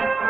Thank you.